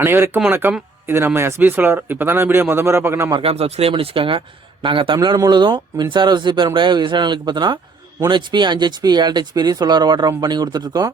அனைவருக்கும் வணக்கம். இது நம்ம எஸ்பி சோலார் இப்போ தான் வீடியோ முத முறை பார்க்கணும் மறக்காமல் சப்ஸ்கிரைப் பண்ணி வச்சுக்கோங்க நாங்கள் தமிழ்நாடு முழுவதும் மின்சார வசதி பெற முடியாத விவசாயிகளுக்கு பார்த்தோன்னா மூணு ஹெச்பி அஞ்சு ஹெச்பி ஏழு ஹெச்பி சோலார் வாட்டர் பம்ப் பண்ணி கொடுத்துட்ருக்கோம்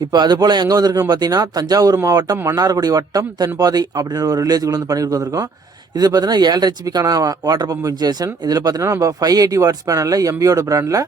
இப்போ அது போல் எங்கே வந்திருக்குன்னு பார்த்தீங்கன்னா தஞ்சாவூர் மாவட்டம் மன்னார்குடி வட்டம் தென்பாதி அப்படின்ற ஒரு வில்லேஜுக்குள்ள வந்து பண்ணி கொடுத்து வந்திருக்கோம். இது பார்த்தீங்கன்னா ஏழு ஹெச்பிக்கான வாட்டர் பம்ப் இன்ஸ்டேஷன் இதில் பார்த்தீங்கன்னா நம்ம ஃபைவ் எயிட்டி வாட்ஸ் பேனலில் எம்பியோட பிராண்டில்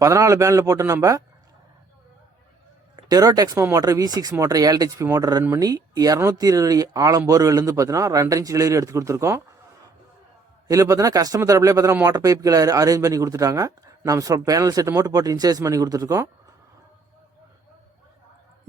பதினாலு பேனலில் போட்டு நம்ம டெரோடெக்ஸ் மோட்டர் வி சிக்ஸ் மோட்டர் ஏழு ஹெச்பி மோட்டர் ரன் பண்ணி இரநூத்தி இருபது ஆழம் போர்வெல்லேருந்து பார்த்தீங்கன்னா ரெண்டரை இன்ச் டெலிவரி எடுத்து கொடுத்துருக்கோம். இதில் பார்த்தீங்கன்னா கஸ்டமர் தரப்புலேயே பார்த்தீங்கன்னா மோட்டர் பைப்புகளை அரேஞ்ச் பண்ணி கொடுத்துட்டாங்க. நம்ம சொல் பேனல் செட்டு மட்டும் போட்டு இன்சேஸ் பண்ணி கொடுத்துருக்கோம்.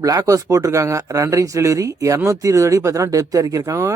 பிளாக் ஹவுஸ் போட்டிருக்காங்க. ரெண்டரை இன்ச் டெலிவரி இரநூத்தி இருபது அடி பார்த்தீங்கன்னா டெப்த் இறக்கியிருக்காங்க.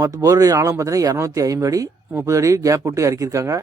மொத்த போர் ஆழம் பார்த்தீங்கன்னா இரநூத்தி ஐம்பது அடி முப்பது அடி கேப் விட்டு இறக்கியிருக்காங்க.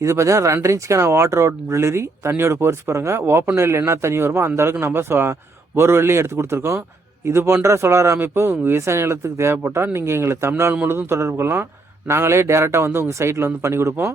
இது பார்த்தீங்கன்னா ரெண்டரை இன்ச்சுக்கான வாட்டர் அவுட் டெலிவரி தண்ணியோட போர்ஸ் பாருங்கள் ஓப்பன் வெயில் என்ன தண்ணி வருமோ அந்த அளவுக்கு நம்ம போர்வெல்லையும் எடுத்து கொடுத்துருக்கோம். இது போன்ற சோலார் அமைப்பு உங்கள் விவசாய நிலத்துக்கு தேவைப்பட்டால் நீங்கள் எங்களை தமிழ்நாடு முழுவதும் தொடர்பு கொள்ளலாம். நாங்களே டேரெக்டாக வந்து உங்கள் சைட்டில் வந்து பண்ணி கொடுப்போம்.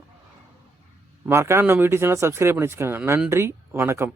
மறக்காம நம்ம யூடியூப் சேனல் சப்ஸ்கிரைப் பண்ணி வச்சுக்கோங்க நன்றி வணக்கம்.